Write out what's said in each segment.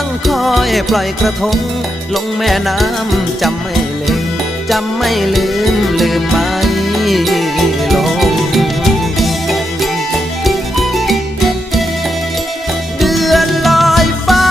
อยปล่อยกระทง ลงแม่น้ำจำไม่ลืมจำไม่ลืมลืมไม่ลง เดือนลอยฟ้า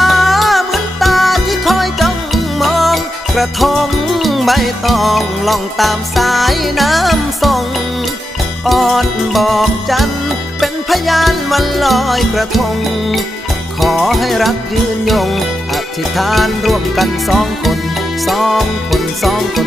เหมือนตาที่คอยจ้องมอง กระทงใบตองล่องตามสายน้ำส่งอ่อนบอกจันเป็นพยานวันลอยกระทง รักยืนยง อธิษฐานร่วมกันสองคน สองคนสองคนสองคน